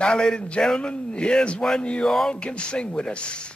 Now, ladies and gentlemen, here's one you all can sing with us.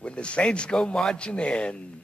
When the Saints go marching in.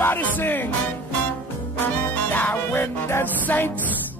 Everybody sing. Now when the saints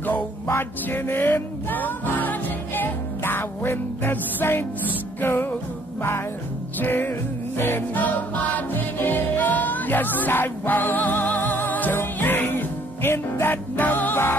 go marching in, now when the saints go marching in, yes, I want to be in that number.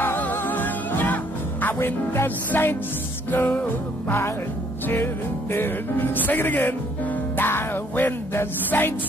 I when the saints go marching in, sing it again. Now when the saints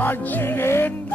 marching in,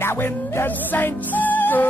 now when the saints go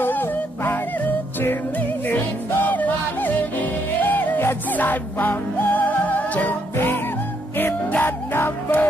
marching in, yes I want to be in that number.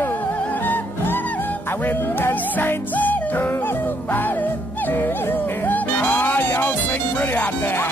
I when the saints go marching in. Ah, y'all sing pretty out there.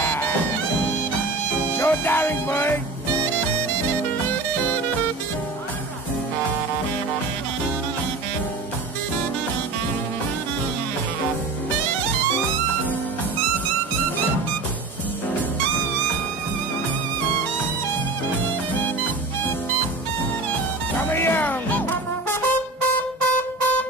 Joe Darensbourg. Come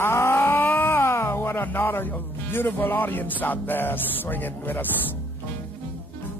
Ah, what an audi- a beautiful audience out there swinging with us.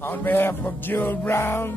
On behalf of Jewel Brown,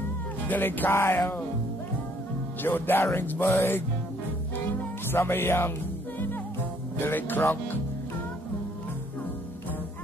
Billy Kyle, Joe Darensbourg, Trummy Young, Billy Cronk,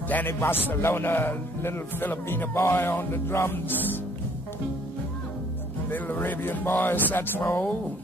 Danny Barcelona, little Filipino boy on the drums, little Arabian boy saxophone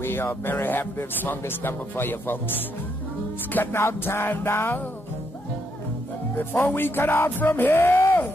we are very happy to sung this number for you folks. It's cutting out time now. Before we cut out from here,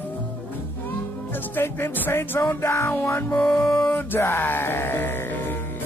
let's take them saints on down one more time.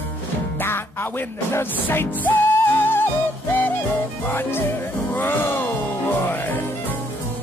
Now I win the saints. Oh boy.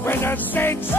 When the saints.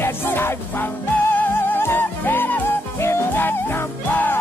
Yes, I found Empire!